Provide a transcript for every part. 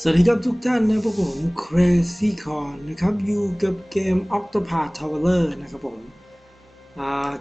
สวัสดีครับทุกท่านนะพวกผม CrazyCon นะครับ อยู่กับเกม Octopath Traveler นะครับผม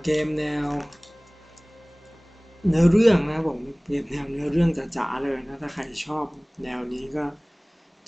เกมแนว เนื้อเรื่องนะครับผมเกมแนวเนื้อเรื่องจ๋าๆเลยนะ ถ้าใครชอบแนวนี้ก็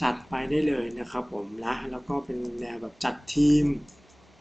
จัดไปได้เลยนะครับผมนะแล้วก็เป็นแนวแบบจัดทีม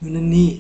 นู่นนั่นนี่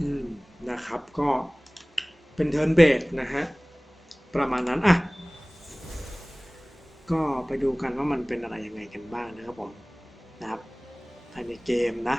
อืมนะครับก็เป็นเทิร์นเบสนะฮะ ประมาณนั้นอะ ก็ไปดูกันว่ามันเป็นอะไรยังไงกันบ้างนะครับผมนะครับภายในเกมนะ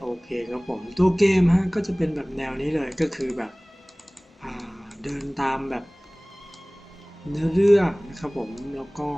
โอเคครับผมตัวเกมฮะก็จะเป็นแบบแนวนี้เลยก็คือแบบเดินตามแบบเนื้อเรื่องนะครับผมแล้วก็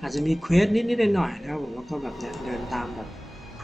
อาจจะมีเควสนิดๆหน่อยๆนะครับผมแล้วก็แบบเนี้ยเดินตามแบบ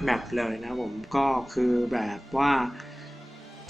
แมปเลยนะครับผมก็คือแบบว่า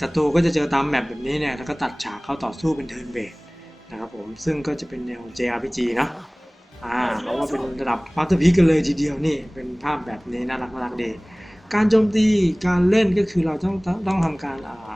ศัตรูก็จะเจอตามแมปแบบนี้เนี่ยแล้วก็ตัดฉากเข้าต่อสู้เป็นเทิร์นเบส นะครับผมซึ่งก็จะเป็นแนว JRPG เนะอ่าเพราะว่าเป็นระดับมาสเตอร์พีกันเลยทีเดียวนี่เป็นภาพแบบนี้น่ารักน่ารักดีการโจมตีการเล่นก็คือเราต้องต้องต้องทำการอ่า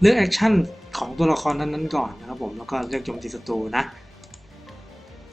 เลือกแอคชั่นของตัวละครนั้นๆก่อนนะครับผมแล้วก็เลือกโจมตีศัตรูนะ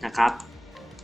นะครับ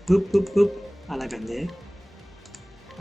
ปึ๊บปึ๊บปึ๊บอะไรแบบนี้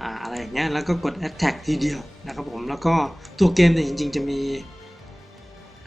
อ่าอะไรอย่างเงี้ยแล้วก็กด attack ทีเดียวนะครับผมแล้วก็ตัวเกมเนี่ยจริง ๆ จะมี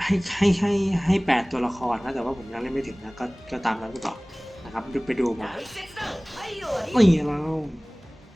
ให้ให้ให้ให้แปดตัวละครนะแต่ว่าผมยังเล่นไม่ถึงนะก็ก็ตามนั้นก็ต่อนะครับดูไปดูมาไม่เรา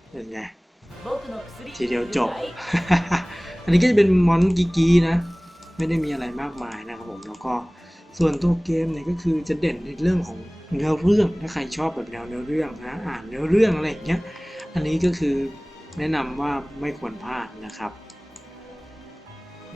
เป็นไงทีเดียวจบ อันนี้ก็จะเป็นมอนกิกีนะ ไม่ได้มีอะไรมากมายนะครับผมแล้วก็ส่วนตัวเกมเนี่ยก็คือจะเด่นในเรื่องของเนื้อเรื่องถ้าใครชอบแบบแนวเนื้อเรื่องนะอ่านเนื้อเรื่องอะไรอย่างเงี้ยอันนี้ก็คือแนะนำว่าไม่ควรพลาดนะครับ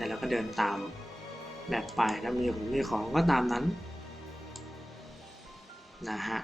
แล้วก็เดินตาม แบบไปถ้ามีของมีของก็ตามนั้น นะฮะ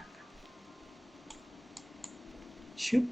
ชึบ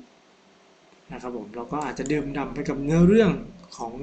นะครับผมเราก็อาจจะดื่มดำไปกับเนื้อเรื่องของ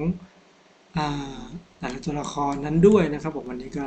อ่าแต่ละตัวละครนั้นด้วยนะครับผมวันนี้ก็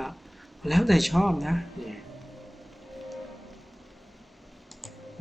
แล้วแต่ชอบนะเนี่ย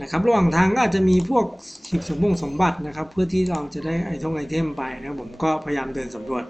นะครับระหว่างทางก็อาจจะมีพวกหีบสมบงสมบัตินะครับ เพื่อที่เราจะได้ไอทงไอเทมไปนะครับผมก็พยายามเดินสำรวจ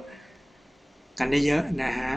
กันได้เยอะนะฮะ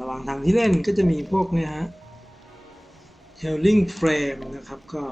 ระหว่างทางที่เล่นก็จะมีพวกเนี่ยฮะ Healing Frame นะครับ ก็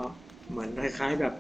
เหมือนคล้ายๆแบบ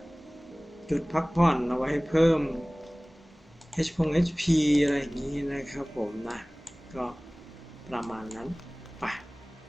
จุดพักผ่อนเอาไว้เพิ่ม H พง HP อะไรอย่างนี้นะครับผมนะ ก็ประมาณนั้น ไป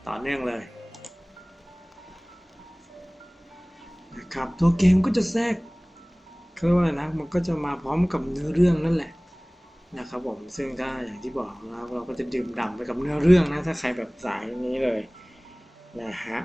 ต่อเนื่องเลยนะครับตัวเกมก็จะแทรกเขาเรียกว่าอะไรนะ มันก็จะมาพร้อมกับเนื้อเรื่องนั่นแหละ นะครับผมซึ่งถ้าอย่างที่บอกนะครับเราก็จะดื่มด่ำไปกับเนื้อเรื่องนะ ถ้าใครแบบสายนี้เลยนะฮะ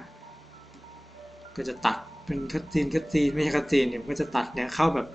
ก็จะตัดเป็นคัตซีนคัตซีนไม่ใช่คัตซีนเนี่ยมันก็จะตัดเนี่ยเข้าแบบ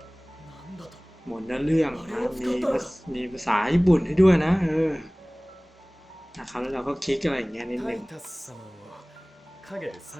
なんだと หมดเนื้อเรื่องนะมีภาษมีภาษาญี่ปุ่นให้ด้วยนะ เออนะครับแล้วเราก็คลิกอะไรอย่างเงี้ยนิดนึง タイタス様を影でさ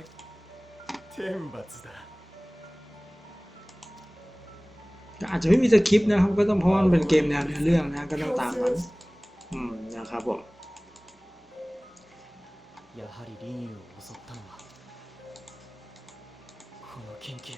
天罰だ อาจจะไม่มีสคริปต์นะครับ ก็ต้องเพราะว่ามันเป็นเกมแนวเนื้อเรื่องนะ ก็ต้องตามนั้นอืมนะครับผม やはりリンユを襲ったのはこの研究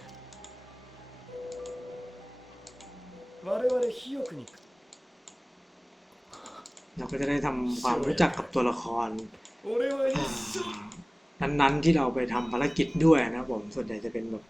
我々肥沃に เราก็จะได้ทำความรู้จักกับตัวละคร 俺は一生 นั้นๆที่เราไปทำภารกิจด้วยนะครับผมส่วนใหญ่จะเป็นแบบ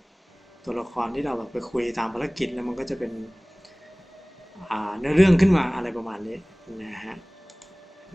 ตัวละครที่เราแบบไปคุยตามภารกิจแล้วมันก็จะเป็น อ่าเนื้อเรื่องขึ้นมาอะไรประมาณนี้นะฮะ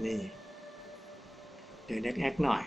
นี่เดี๋ยวเน็กแอคหน่อย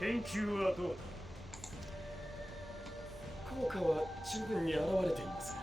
研究はどうだ効果は十分に現れています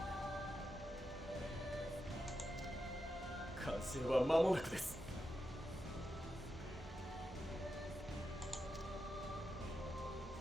完成は間もなくです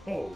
おう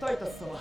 タイタス様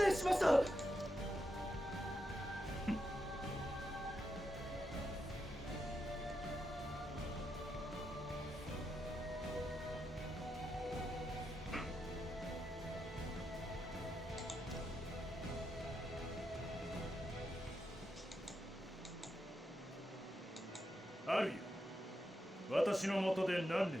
私のもとで何年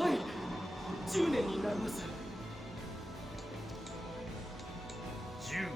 はい。10年になります。10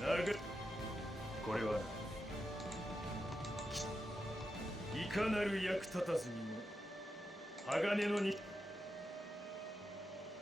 年か。これはいかなる役立たずにも鋼のに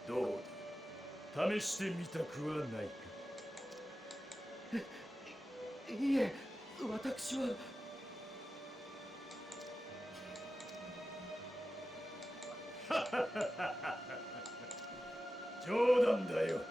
どう試してみたくはないか。いえ私は冗談だよ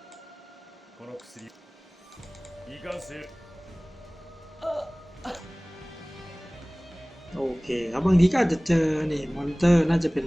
この薬いかんせん โอเคครับบางทีก็อาจจะเจอนี่มอนเตอร์น่าจะเป็น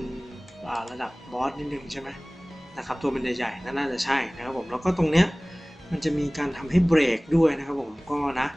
อ่าระดับบอสนิดนึงใช่ไหมนะครับตัวมันใหญ่ๆนั่นน่าจะใช่นะครับผมแล้วก็ตรงเนี้ยมันจะมีการทำให้เบรกด้วยนะครับผมก็นะ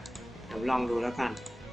เดี๋ยว ลองดูแล้วกัน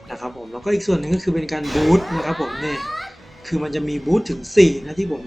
นะครับผมแล้วก็อีกส่วนหนึ่งก็คือเป็นการบูทนะครับผมเนี่ยคือมันจะมีบูทถึง4นะที่ผม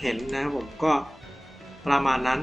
เห็นนะครับผมก็ประมาณนั้น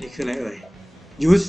นี่คืออะไรเอ่ยยูส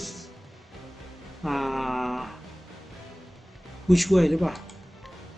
ผู้ช่วยหรือเปล่า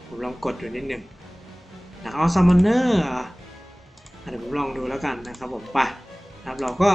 ผมลองกดดูนิดหนึ่งนะเอาซัมมอนเนอร์เดี๋ยวผมลองดูแล้วกันนะครับผมไปนะครับเราก็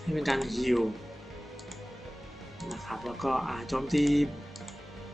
ให้เป็นการฮิล นะครับแล้วก็โจมตี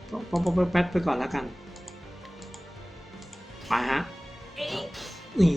ป๊อปป๊อปป๊อปไปก่อนแล้วกันไปฮะนี่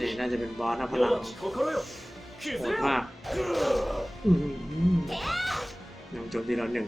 นี่น่าจะเป็นบอสนะพลังโหดมากยังโจมตีเราหนึ่ง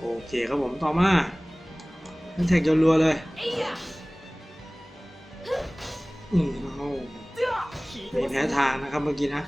โอเคครับผมต่อมาแท็กยนรัวเลยอืมเอา มีแพ้ทางนะครับเมื่อกี้นะ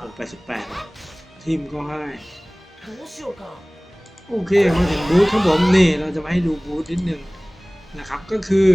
หกแปดสิบแปดทีมก็ให้โอเคมาถึงบูธครับผมนี่เราจะมาให้ดูบูธนิดนึงนะครับก็คือ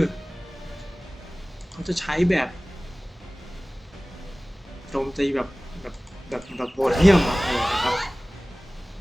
เขาจะใช้แบบโจมตีแบบแบบแบบแบบโบเทียมอะไรนะครับ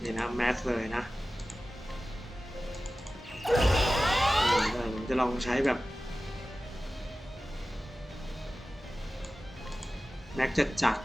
นี่นะแม็กเลยนะผมจะลองใช้แบบ แม็กจะจัด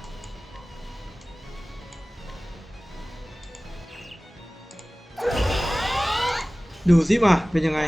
ดูสิว่าเป็นยังไง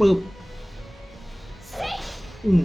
ปึบอืม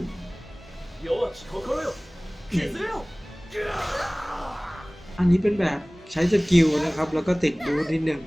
อันนี้เป็นแบบใช้สกิลนะครับ แล้วก็ติดบูทนิดนึง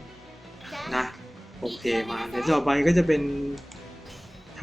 นะ โอเคมาเดี๋ยวต่อไปก็จะเป็น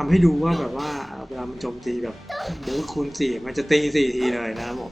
ทำให้ดูว่าแบบว่าเวลามันโจมตีแบบเดี๋ยวคูณสี่มันจะตีสี่ทีเลยนะครับผม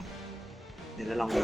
เดี๋ยวเราลองดู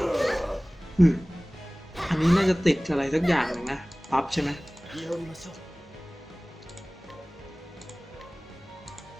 อันนี้น่าจะติดอะไรสักอย่างหนึ่งนะปั๊บใช่ไหม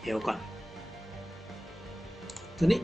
เดี๋ยวก่อนตัวนี้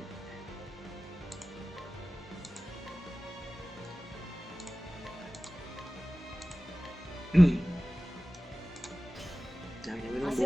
ยังยังไม่ต้องบู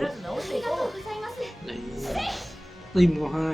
ติมเขาให้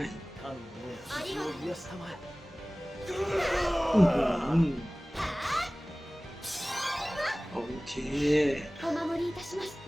โอเค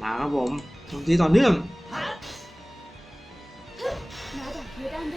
มาครับผมโจมตีต่อเนื่อง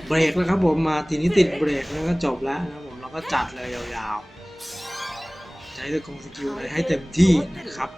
เบรกแล้วครับผมมาทีนี้ติดเบรกแล้วก็จบแล้วนะครับผมเราก็จัดเลยยาวๆ ใช้ตัวคงสกิลให้เต็มที่นะครับ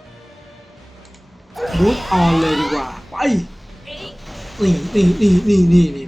รูทออนเลยดีกว่า ไปนี่นี่นี่นี่นี่นี่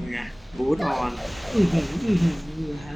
บูทออน อือฮึออือฮึอนี่ฮะ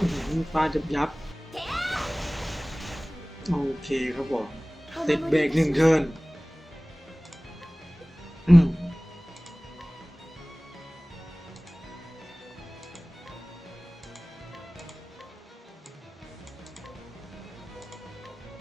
อือหืฟาดยับ โอเคครับผม ติดเบรกหนึ่งเทิร์น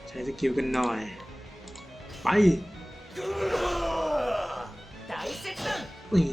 ใช้สกิลกันหน่อย ไปนี่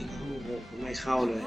เข้าเลย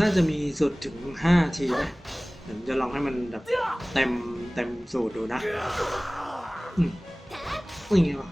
น่าจะมีสุดถึง 5 ทีนะผมจะลองให้มันแบบเต็มเต็มสูตรดูนะอืมยังไงวะ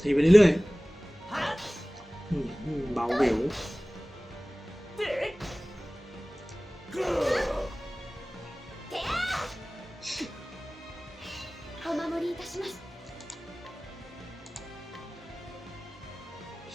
ทีไปเรื่อยๆเบาเหว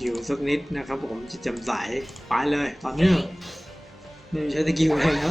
ิลสักนิดนะครับผมจะจำใสไปเลยตอนนี้ไม่มีใช้ตะกิลอะไรแล้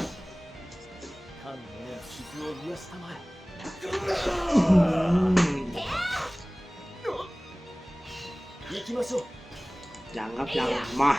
ยังครับยังมา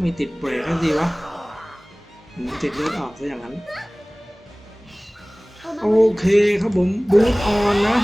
ไม่ติดเบรกนั่นดีวะติดเลือดออกซะอย่างนั้น โอเคครับผม บูทออนนะ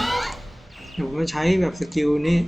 ผมก็ใช้แบบสกิลนี้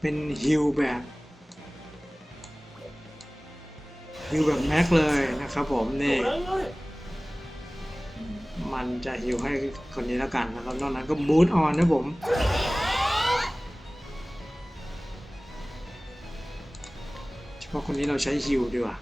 เป็นฮิลแบบฮิลแบบแม็กเลยนะครับผมนี่มันจะฮิลให้คนนี้แล้วกันนะครับนอกนั้นก็บูทออนนะผมเฉพาะคนนี้เราใช้ฮิลดีกว่า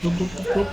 ปุ๊บปุ๊บปุ๊บ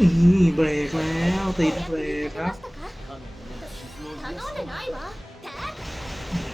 อืมเบรกแล้วติดเบรกครับ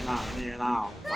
ล่านี่ล่าไป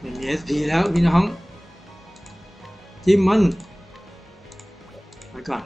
เป็นเอสพีแล้วพี่น้องทิมมันไปก่อน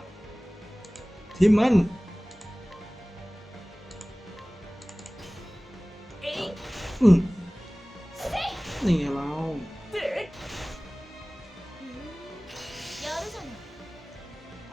ทิมมันอืม นี่เรา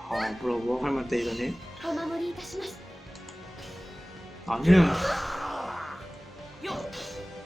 ขอโปรโบให้มันตีตัวนี้ต่อเนื่อง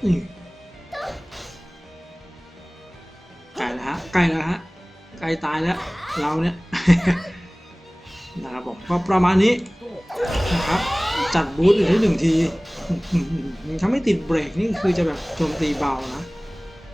นี่ใกล้แล้วฮะใกล้แล้วฮะใกล้ตายแล้ว เราเนี่ยนะครับผมก็ประมาณนี้นะครับ จัดบูธอยู่ที่หนึ่งทีถ้าไม่ติดเบรกนี่คือจะแบบโจมตีเบานะ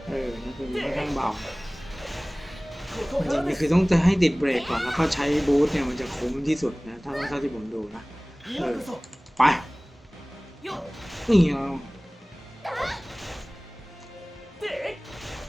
เออนั่นคือค่อนข้างเบามันจะคือต้องจะให้ติดเบรกก่อนแล้วก็ใช้บูทเนี่ยมันจะคุ้มที่สุดนะถ้าเท่าที่ผมดูนะเออไปนี่เรา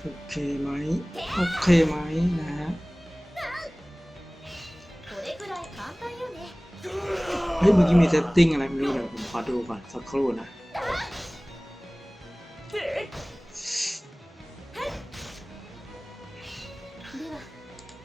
โอเคไหมโอเคไหมนะฮะเฮ้ยเมื่อกี้มีเซตติ้งอะไรไม่รู้เดี๋ยวผมขอดูก่อนสักครู่นะ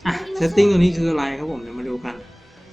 อะเซตติ้งตัวนี้คืออะไรครับผมเดี๋ยวมาดูกัน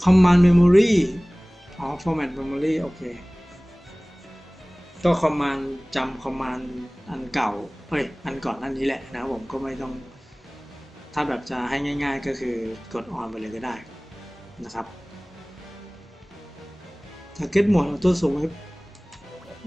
command memory อ๋อ format memory โอเคก็ command จำ command อันเก่า เฮ้ย อันก่อนนั่นนี้แหละนะครับผมก็ไม่ต้อง ถ้าแบบจะให้ง่าย ๆ ก็คือกด on ไปเลยก็ได้นะครับ target mode auto swap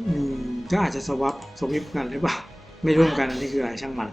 อืมก็อาจจะสวับสวิปกันหรือเปล่า ไม่ร่วมกันอันนี้คืออะไรช่างมัน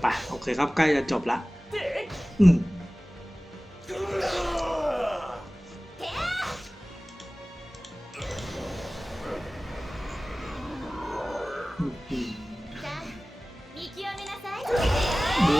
ไป โอเคครับ ใกล้จะจบละ บู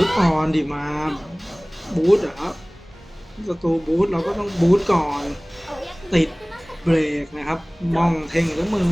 ตออนดิมาบูตอะครับศัตรูบูตเราก็ต้องบูตก่อน ติดเบรกนะครับ มองเทงแล้วมึง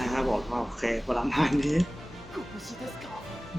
นะครับผมโอเคประมาณนี้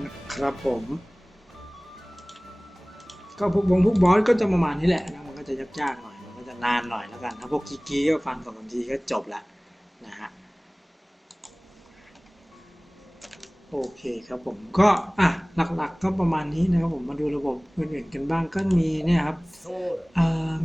นะครับผม ก็พวกวงพวกบอสก็จะประมาณนี้แหละนะมันก็จะยากๆหน่อยมันก็จะนานหน่อยแล้วกัน ถ้าพวกกีกีก็ฟังสองสามทีก็จบละนะฮะโอเคครับผมก็อะหลักๆก็ประมาณนี้นะครับผมมาดูระบบอื่นๆกันบ้างก็มีเนี่ยครับ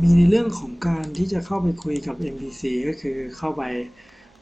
มีในเรื่องของการที่จะเข้าไปคุยกับ MPC ก็คือเข้าไป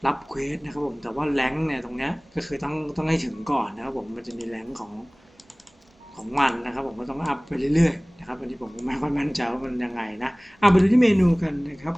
รับเควสนะครับผมแต่ว่าแรงเนี่ยตรงเนี้ยก็คือต้องต้องให้ถึงก่อนนะครับผมมันจะมีแรงของ ของมันนะครับผมก็ต้องอัพไปเรื่อยๆนะครับอันนี้ผมก็ไม่ค่อยมั่นใจว่ามันยังไงนะอะไปดูที่เมนูกันนะครับ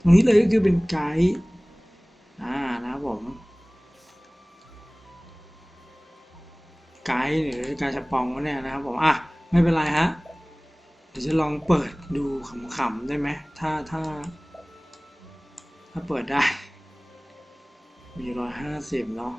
ตรงนี้เลยก็คือเป็นไกด์อ่านะครับผมไกด์หรือการสปองเนี่ยนะครับผมอะไม่เป็นไรฮะเดี๋ยวจะลองเปิดดูขำๆได้ไหมถ้าถ้า ถ้าเปิดได้มีร้อยห้าสิบเนาะ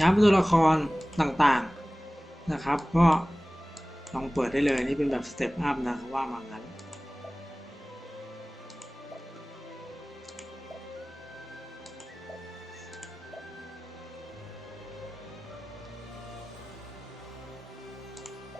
ย้ำตัวละครต่างๆนะครับ ก็ลองเปิดได้เลยนี่เป็นแบบสเต็ปอัพนะเขาว่ามางั้น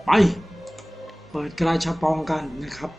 ไป เปิดกระชับปองกันนะครับ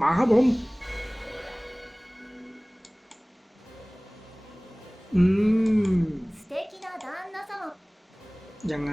มาครับผม อืมยังไง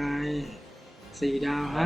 สี่ดาวฮะ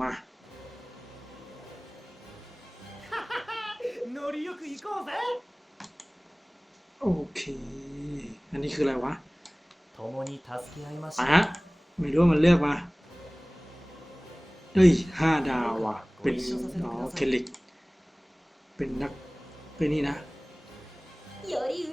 มาโอเค อันนี้คืออะไรวะอะไม่รู้มันเลือกมา เอ้ยห้าดาวอะ เป็นอ๋อเคลิก เป็นนัก เป็นนี่นะ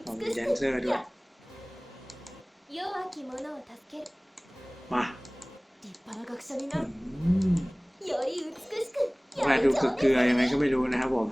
อ๋อมีแดนเซอร์ด้วย มาแปลดูเกลือยังไงก็ไม่รู้นะครับผม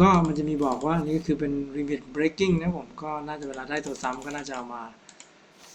ก็มันจะมีบอกว่านี่ก็คือเป็น limit breaking นะผม ก็น่าจะเวลาได้ตัวซ้ำก็น่าจะเอามา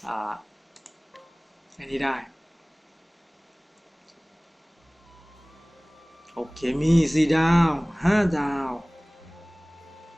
อ่าอันนี้ได้ โอเคมีสี่ดาวห้าดาว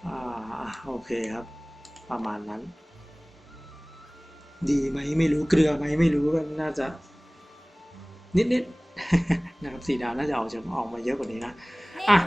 อ่าโอเคครับ ประมาณนั้น ดีไหมไม่รู้เกลือไหมไม่รู้ก็น่าจะ นิดนนะครับสี่ดาวน่าจะออกจะออกมาเยอะกว่านี้นะอะ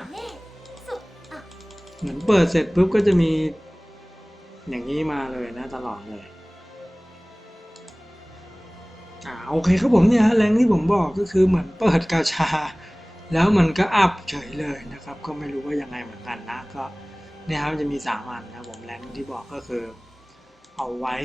เหมือนเปิดเสร็จปุ๊บก็จะมี อย่างนี้มาเลยนะ ตลอดเลยอ่าโอเคครับผมเนี่ยแรงที่ผมบอกก็คือเหมือนเปิดกาชา แล้วมันก็อัพเฉยเลยนะครับ ก็ไม่รู้ว่ายังไงเหมือนกันนะ ก็เนี่ยครับจะมีสามอันนะผมแรงที่บอกก็คือ เอาไว้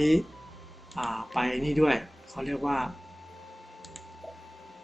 อ่าไปนี่ด้วย เขาเรียกว่า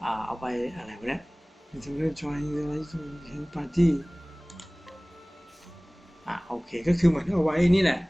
อ่าเอาไปอะไรวะเนี่ย International Joint Party อะโอเคก็คือเหมือนเอาไว้นี่แหละ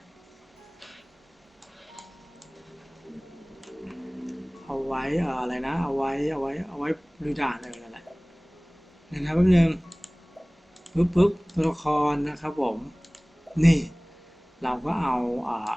เอาไว้อ่ออะไรนะ เอาไว้เอาไว้เอาไว้ลุยด่านอะไรนั่นแหละ นะครับแป๊บนึงปึ๊บปึ๊บตัวละครนะครับผม นี่ เราก็เอาอ่า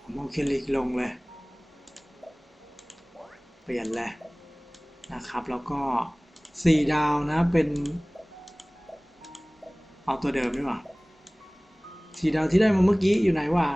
ผมเอาเคลิกลงเลย เปลี่ยนเลยนะครับ แล้วก็สี่ดาวนะเป็น เอาตัวเดิมดีกว่าสี่ดาวที่ได้มาเมื่อกี้อยู่ไหนวะ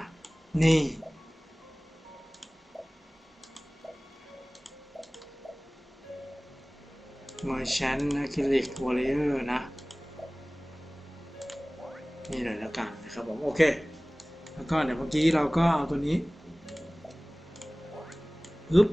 นี่ Merchant Acrylic Warrior นะ นี่เลยแล้วกันนะครับผม โอเค แล้วก็เดี๋ยวเมื่อกี้เราก็เอาตัวนี้ปึ๊บ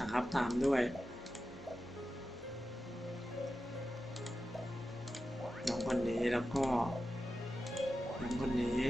นะครับตามด้วยน้องคนนี้แล้วก็น้องคนนี้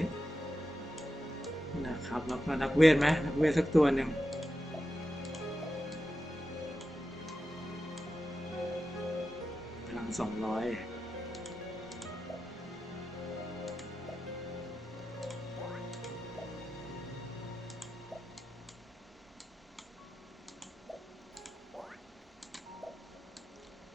นะครับแล้วก็นักเวทไหมนักเวทสักตัวหนึ่ง สองร้อย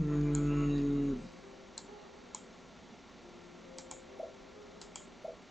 อืม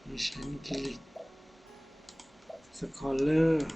มิชันกิลิกสคอลเลอร์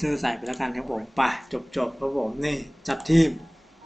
เซอร์ใส่ไปแล้วกันครับผมไปจบจบครับผมนี่จัดทีม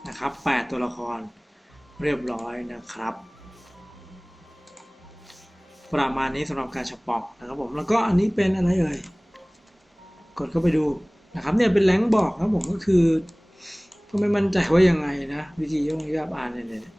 นะครับแปดตัวละครเรียบร้อยนะครับ ประมาณนี้สำหรับการช็อปปอกนะครับผมแล้วก็อันนี้เป็นอะไรเอ่ยกดเข้าไปดูนะครับเนี่ยเป็นแรงค์บอกครับผมก็คือก็ไม่มั่นใจว่ายังไงนะ วิธีย่งยับอ่านเนี่ยเนี่ย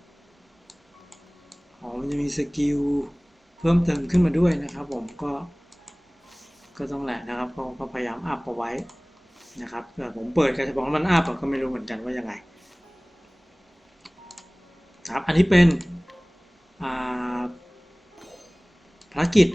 อ๋อมันจะมีสกิลเพิ่มเติมขึ้นมาด้วยนะครับผมก็ก็ต้องแหละนะครับก็พยายามอัพเอาไว้ นะครับแต่ผมเปิดการช็อปปอกแล้วมันอัพก็ไม่รู้เหมือนกันว่ายังไงครับอันนี้เป็นภารกิจ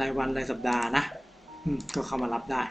รายวันรายสัปดาห์นะก็เข้ามารับได้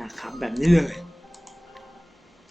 นะครับแบบนี้เลย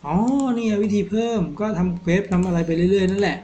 อ๋อ นี่วิธีเพิ่มก็ทำเควสทำอะไรไปเรื่อยๆ นั่นแหละ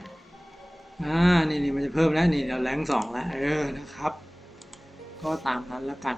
อ่า นี่นี่มันจะเพิ่มแล้ว นี่เราแรงสองแล้ว เออ นะครับ ก็ตามนั้นแล้วกัน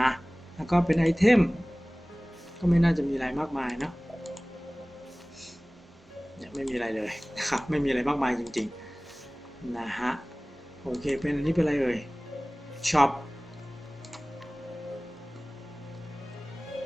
นะ แล้วก็เป็นไอเทม ก็ไม่น่าจะมีอะไรมากมายเนาะเนี่ยไม่มีอะไรเลยนะครับ ไม่มีอะไรมากมายจริงๆ นะฮะ โอเค เป็นอันนี้เป็นอะไรเอ่ยช็อป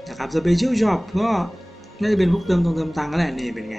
นะครับสเปเชียลช็อปก็น่าจะเป็นพวกเติมตรงเติมตังก็แหละนี่เป็นไง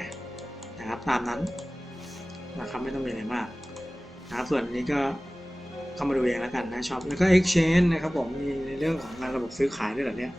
นะครับตามนั้นนะครับไม่ต้องมีอะไรมากนะครับส่วนอันนี้ก็เข้ามาดูเองแล้วกันนะช็อปแล้วก็ exchange นะครับผมมีในเรื่องของงานระบบซื้อขายด้วยเหรอเนี่ย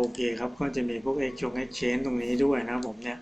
โอเคครับก็จะมีพวก X ชง Exchange ตรงนี้ด้วยนะผมเนี่ย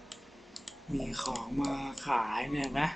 มีของมาขายเนี่ยนะ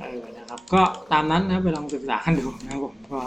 เออนะครับ ก็ตามนั้นนะไปลองศึกษากันดูนะผมก็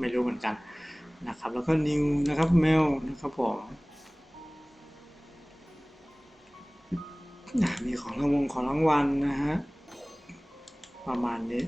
ไม่รู้เหมือนกันนะครับ แล้วก็ New นะครับ Mail นะครับผมมีของรางวงของรางวัลนะฮะ ประมาณนี้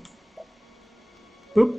ปุ๊บ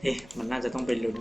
เอ๊ะ มันน่าจะต้องไปลุ้น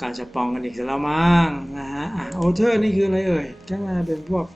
การจะปองกันอีกแล้วมั้งนะฮะโอเทอร์นี่คืออะไรเอ่ยก็มาเป็นพวก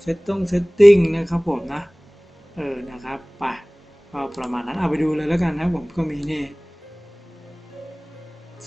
เซตติ้งเซตติ้งนะครับผมนะ เออนะครับไปก็ประมาณนั้นเอาไปดูเลยแล้วกันนะผมก็มีนี่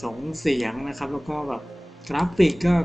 สงเสียงนะครับ แล้วก็แบบกราฟิกก็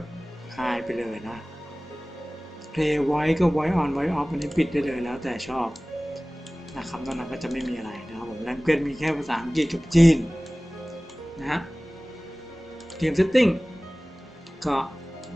หายไปเลยนะ Play Voice ก็ Voice On Voice Off อันนี้ปิดได้เลยแล้วแต่ชอบนะครับตอนนั้นก็จะไม่มีอะไรนะครับผม Language มีแค่ภาษาอังกฤษกับจีนนะฮะ เกมเซตติ้งก็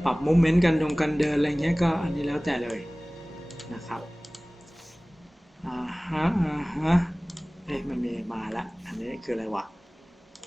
ปรับมูเมนต์กันดงกันเดินอะไรเงี้ยก็อันนี้แล้วแต่เลยนะครับอ่าฮะอ่าฮะเอ๊ะมันมีมาล้วอันนี้คืออะไรวะ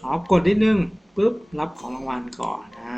อ๋อกดนิดนึงปุ๊บรับของรางวัลก่อนอ่า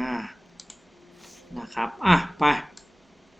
นะครับอะไป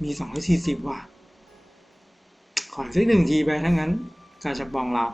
มี 240 ว่ะขอสักหนึ่งทีไปถ้างั้น การจะบองเรา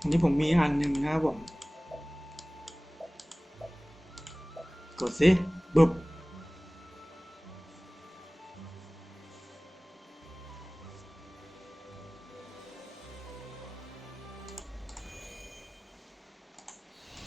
อันนี้ผมมีอันหนึ่งนะครับผม กดสิบึบ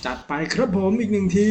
จัดไปครับผมอีกหนึ่งที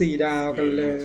สี่ดาวกันเลย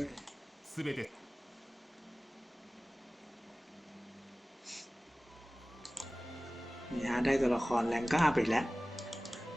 นี่ฮะได้ตัวละครแรงก็อัพอีกแล้ว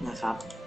นะครับ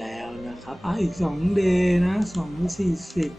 แล้วนะครับอะอีก2เดย์นะ2 40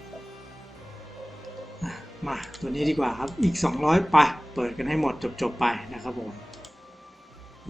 อะมาตัวนี้ดีกว่าครับ อีก 200 ไป เปิดกันให้หมดจบๆไปนะครับผม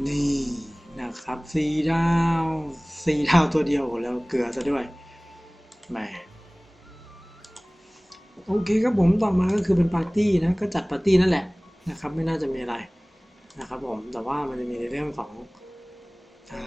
นี่นะครับสีดาวสีดาวตัวเดียวแล้วเกลือซะด้วยแหมโอเคครับผมต่อมาก็คือเป็นปาร์ตี้นะ ก็จัดปาร์ตี้นั่นแหละนะครับ ไม่น่าจะมีอะไรนะครับผม แต่ว่ามันจะมีในเรื่องของอา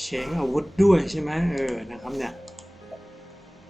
เชงอาวุธด้วยใช่ไหมเออนะครับเนี่ย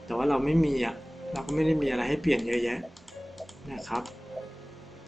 แต่ว่าเราไม่มีอะเราก็ไม่ได้มีอะไรให้เปลี่ยนเยอะแยะนะครับ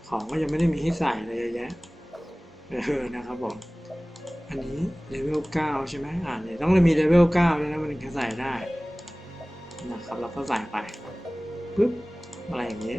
ของก็ยังไม่ได้มีให้ใส่อะไรเยอะแยะเออนะครับผมอันนี้เลเวล9ใช่ไหมอ่าเนี่ยต้องมีเลเวล9ด้วยนะมันถึงจะใส่ได้นะครับเราก็ใส่ไปปุ๊บอะไรอย่างนี้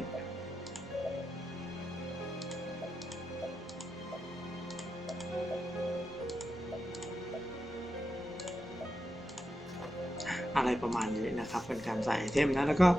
อะไรประมาณนี้นะครับ เป็นการใส่ไอเทมนะ แล้วก็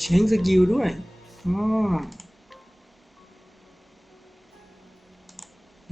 เช็งสกิลด้วย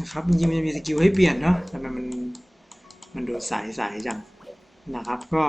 นะครับจริงๆมันจะมีสกิลให้เปลี่ยนเนาะแต่มันมันมันดูใสๆจังนะครับ ก็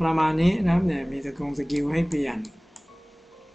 ประมาณนี้นะครับเนี่ยมีสกงสกิลให้เปลี่ยน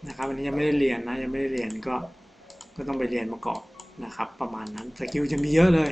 นะครับอันนี้ยังไม่ได้เรียนนะยังไม่ได้เรียนก็ก็ต้องไปเรียนมาก่อนนะครับ ประมาณนั้นสกิลจะมีเยอะเลย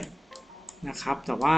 นะครับ แต่ว่า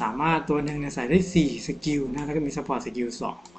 สามารถตัวหนึ่งเนี่ยใส่ได้ 4 สกิลนะ แล้วก็มีสปอร์ตสกิล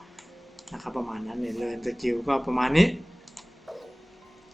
2นะครับ ประมาณนั้นเนี่ยเรียนสกิลก็ประมาณนี้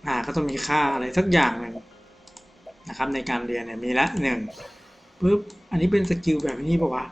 อ่า ก็ต้องมีค่าอะไรสักอย่างหนึ่งนะครับ ในการเรียนเนี่ยมีละหนึ่งปุ๊บ อันนี้เป็นสกิลแบบนี้ปะวะ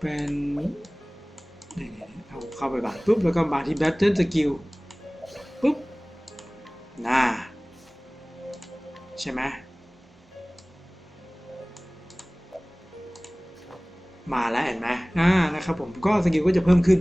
เป็นนี่เอาเข้าไปก่อนปุ๊บ แล้วก็มาที่ Battle Skill ปุ๊บ น่า ใช่ไหม มาแล้วเห็นไหมอ่านะครับผมก็สกิลก็จะเพิ่มขึ้น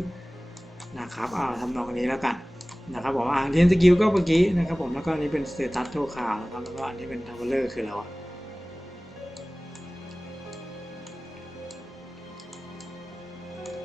นะครับอ่าทำนองนี้แล้วกันนะครับผมอ่าเรียนสกิลก็เมื่อกี้นะครับผมแล้วก็อันนี้เป็นสเตตัสโทคาวนะครับแล้วก็อันนี้เป็นทาวเวลเลอร์คืออะไรวะ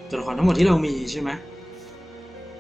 ตัวละครทั้งหมดที่เรามีใช่ไหม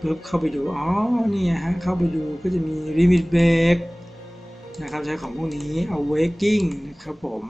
ปุ๊บเข้าไปดูอ๋อนี่ฮะเข้าไปดูก็จะมี Limit Break นะครับใช้ของพวกนี้ Awakening นะครับผม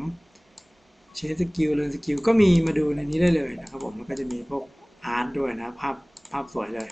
เช s สกิลเ r ร์นสกิลก็มีมาดูในนี้ได้เลยนะครับผมแล้วก็จะมีพวกอาร์ตด้วยนะภาพภาพสวยเลย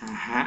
อ่าฮะ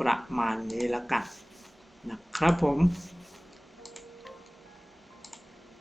ประมาณนี้ล้วกันนะครับผม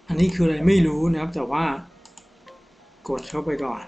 อันนี้คืออะไรไม่รู้นะครับแต่ว่ากดเข้าไปก่อน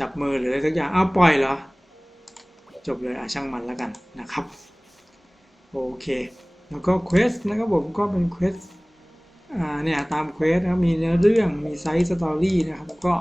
จับมือหรืออะไรสักอย่างอ้าวปล่อยเหรอ จบเลยอะช่างมันแล้วกันนะครับ โอเค แล้วก็เควสนะครับผมก็เป็นเควสอ่าเนี่ยตามเควสนะครับมีเนื้อเรื่องมีไซส์สตอรี่นะครับก็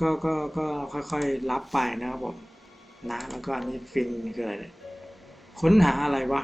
ก็ก็ก็ค่อยๆรับไปนะครับผมนะแล้วก็อันนี้ฟินคืออะไรเนี่ยค้นหาอะไรวะ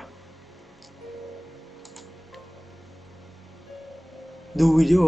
ดูวิดีโอ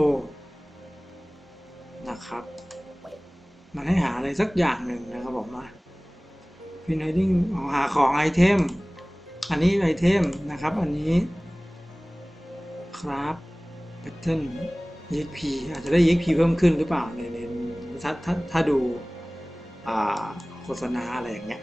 นะครับ มันให้หาอะไรสักอย่างหนึ่งนะครับผมมาฟินไฮดิ้งหาของไอเทม อันนี้ไอเทมนะครับ อันนี้ครับแพทเทิร์น EXP อาจจะได้ EXP เพิ่มขึ้นหรือเปล่าในในถ้าถ้าถ้าดูโฆษณาอะไรอย่างเงี้ย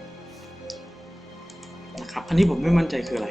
นะครับ อันนี้ผมไม่มั่นใจคืออะไร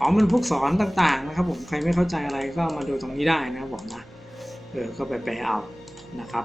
อ๋อมันพวกสอนต่างๆนะครับ ผมใครไม่เข้าใจอะไรก็มาดูตรงนี้ได้นะครับผมนะเออก็ไปไปเอานะครับ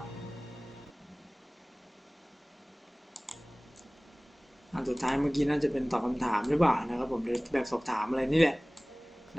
อันสุดท้ายเมื่อกี้น่าจะเป็นตอบคำถามหรือเปล่านะครับ ผมหรือแบบสอบถามอะไรนี่แหละ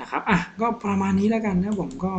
นะครับอะก็ประมาณนี้แล้วกันนะผมก็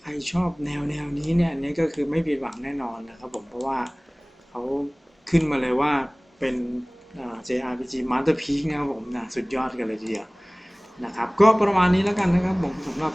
ใครชอบแนวแนวนี้เนี่ยอันนี้ก็คือไม่ผิดหวังแน่นอนนะครับ ผมเพราะว่าเขาขึ้นมาเลยว่าเป็น JRPG Masterpiece นะครับผมนะสุดยอดกันเลยทีเดียวนะครับ ก็ประมาณนี้แล้วกันนะครับผมสำหรับ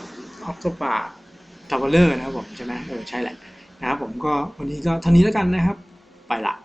Octopa Traveler นะครับผมใช่ไหมเออใช่แหละนะครับผมก็วันนี้ก็เท่านี้แล้วกันนะครับ ไปละ